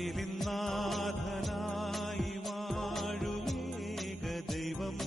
മേലിന്നാഥനായി വാഴുമേക ദൈവം.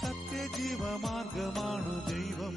സത്യജീവമാർഗമാണു ദൈവം.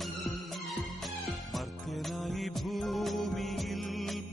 മർത്യനായി ഭൂമിയിൽ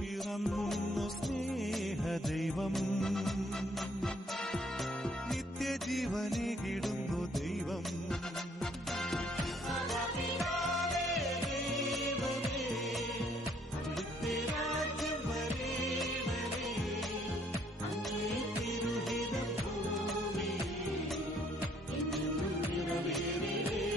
പിറന്നു സ്നേഹദൈവം.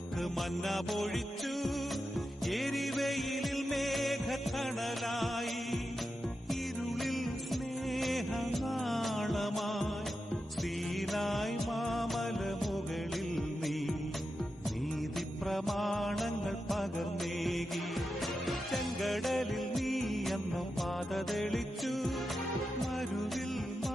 മക്കൾക്ക് മന്ന പൊഴിച്ചു എരിവയിൽ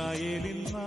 ഇസ്രായേലിൽ നാ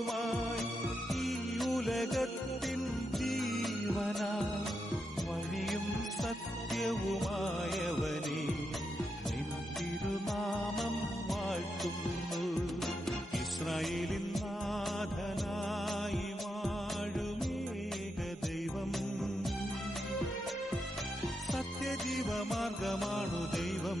നിത്യജീവമാർഗമാണു ദൈവം.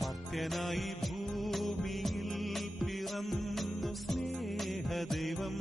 മർത്യനായി ഭൂമിയിൽ പിറന്നു സ്നേഹദൈവം.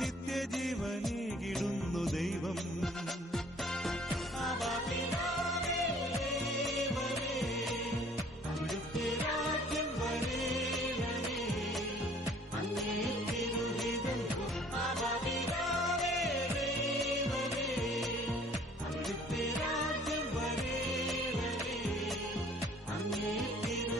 നിത്യജീവനി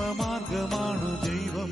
ജീവമാർഗമാണു ദൈവം.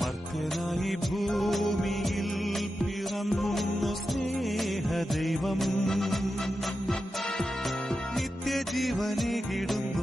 മർത്യനായി ഭൂമിയിൽ പിറന്നു സ്നേഹദൈവം. നിത്യജീവനെ കിടും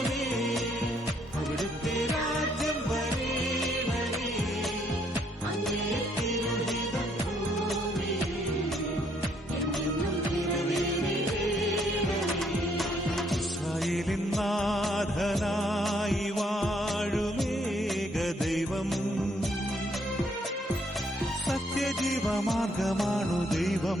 ജീവമാർഗമാണു ദൈവം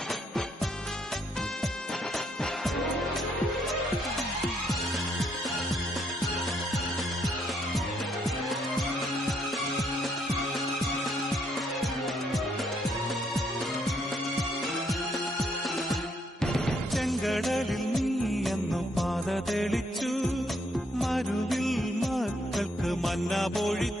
കണ്ടപൊഴി